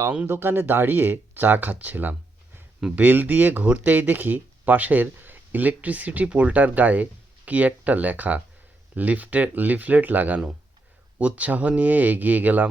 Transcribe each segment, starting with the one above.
টং দোকানে দাঁড়িয়ে চা খাচ্ছিলাম। বেল দিয়ে ঘুরতেই দেখি পাশের ইলেকট্রিসিটি পোলটার গায়ে কি একটা লেখা, লিফটে, লিফলেট লাগানো। উৎসাহ নিয়ে এগিয়ে গেলাম।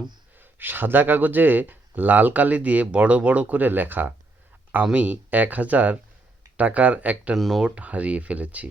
সাদা কাগজে লাল কালি দিয়ে বড় বড় করে লেখা, আমি এক হাজার টাকার একটা নোট হারিয়ে ফেলেছি।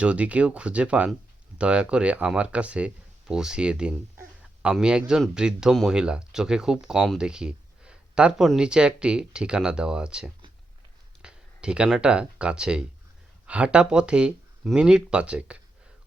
যদি কেউ খুঁজে পান, দয়া করে আমার কাছে পৌঁছিয়ে দিন। আমি একজন বৃদ্ধ মহিলা, চোখে খুব কম দেখি। তারপর নিচে একটি ঠিকানা দেওয়া আছে। ঠিকানাটা কাছেই। হাঁটা পথে মিনিট পাঁচেক।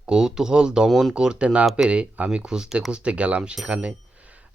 কৌতূহল দমন করতে না পেরে আমি খুঁজতে খুঁজতে গেলাম সেখানে।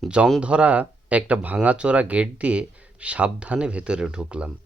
জং ধরা একটা ভাঙাচোরা গেট দিয়ে সাবধানে ভেতরে ঢুকলাম।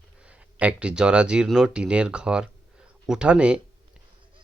একটি জরাজীর্ণ টিনের ঘর। উঠানে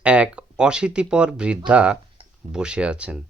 এক অশীতিপর বৃদ্ধা বসে আছেন।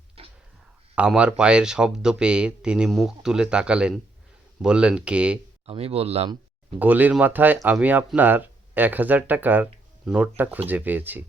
আমার পায়ের শব্দ পেয়ে তিনি মুখ তুলে তাকালেন। বললেন কে? আমি বললাম গলির মাথায় আমি আপনার এক হাজার টাকার নোটটা খুঁজে পেয়েছি।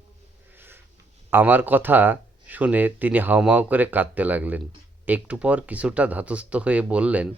আমার কথা শুনে তিনি হাউমাউ করে কাঁদতে লাগলেন। একটু পর কিছুটা ধাতস্থ হয়ে বললেন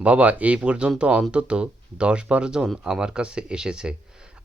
বাবা এই পর্যন্ত অন্তত দশ বারো জন আমার কাছে এসেছে।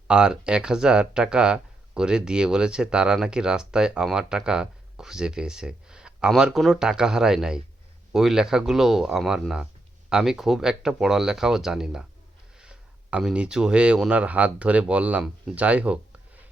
আর এক হাজার টাকা করে দিয়ে বলেছে তারা নাকি রাস্তায় আমার টাকা খুঁজে পেয়েছে। আমার কোনো টাকা হারায় নাই। ওই লেখাগুলোও আমার না। আমি খুব একটা পড়ালেখাও জানি না। আমি নিচু হয়ে ওনার হাত ধরে বললাম, যাই হোক,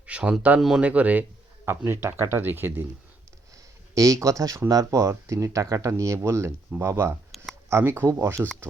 সন্তান মনে করে আপনি টাকাটা রেখে দিন। এই কথা শোনার পর তিনি টাকাটা নিয়ে বললেন, বাবা, আমি খুব অসুস্থ।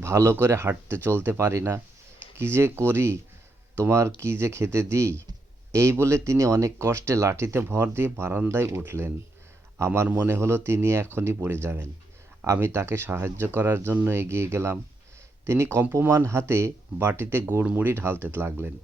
ভালো করে হাঁটতে চলতে পারি না। কি যে করি? তোমার কি যে খেতে দিই? এই বলে তিনি অনেক কষ্টে লাঠিতে ভর দিয়ে বারান্দায় উঠলেন। আমার মনে হলো তিনি এখনই পড়ে যাবেন। আমি তাকে সাহায্য করার জন্য এগিয়ে গেলাম। তিনি কম্পমান হাতে বাটিতে গুড়মুড়ি ঢালতে লাগলেন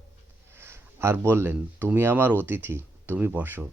আর বললেন, তুমি আমার অতিথি, তুমি বসো।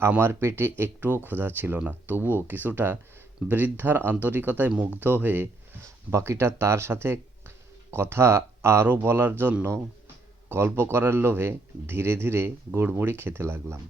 আমার পেটে একটুও ক্ষুধা ছিল না। তবুও কিছুটা বৃদ্ধার আন্তরিকতায় মুগ্ধ হয়ে বাকিটা তার সাথে কথা আরও বলার জন্য গল্প করার লোভে ধীরে ধীরে গুড়মুড়ি খেতে লাগলাম।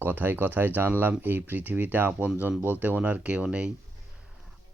কথায় কথায় জানলাম, এই পৃথিবীতে আপনজন বলতে ওনার কেউ নেই।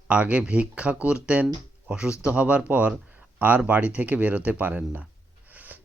আগে ভিক্ষা করতেন, অসুস্থ হবার পর আর বাড়ি থেকে বেরোতে পারেন না।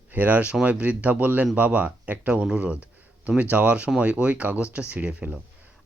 ফেরার সময় বৃদ্ধা বললেন, বাবা, একটা অনুরোধ। তুমি যাওয়ার সময় ওই কাগজটা ছিঁড়ে ফেলো।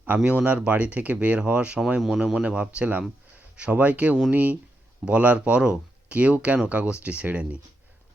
আমি ওনার বাড়ি থেকে বের হওয়ার সময় মনে মনে ভাবছিলাম, সবাইকে উনি বলার পরও কেউ কেন কাগজটি ছেড়েনি?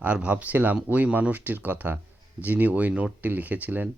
আর ভাবছিলাম, ওই মানুষটির কথা যিনি ওই নোটটি লিখেছিলেন,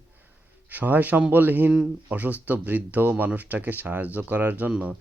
সহায় সম্বলহীন অসুস্থ বৃদ্ধ মানুষটাকে সাহায্য করার জন্য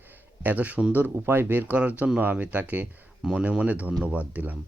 এত সুন্দর উপায় বের করার জন্য আমি তাকে মনে মনে ধন্যবাদ দিলাম।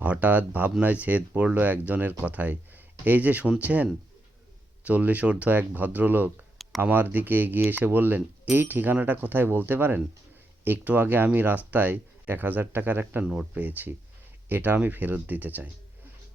হঠাৎ ভাবনায় ছেদ পড়ল একজনের কথায়, এই যে শুনছেন? চল্লিশ ঊর্ধ্ব এক ভদ্রলোক আমার দিকে এগিয়ে এসে বললেন, এই ঠিকানাটা কোথায় বলতে পারেন? একটু আগে আমি রাস্তায় এক হাজার টাকার একটা নোট পেয়েছি, এটা আমি ফেরত দিতে চাই।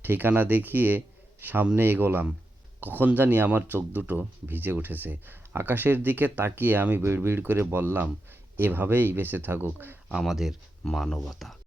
ঠিকানা দেখিয়ে সামনে এগোলাম। কখন জানি আমার চোখ দুটো ভিজে উঠেছে। আকাশের দিকে তাকিয়ে আমি বিড়বিড় করে বললাম এভাবেই বেঁচে থাকুক আমাদের মানবতা।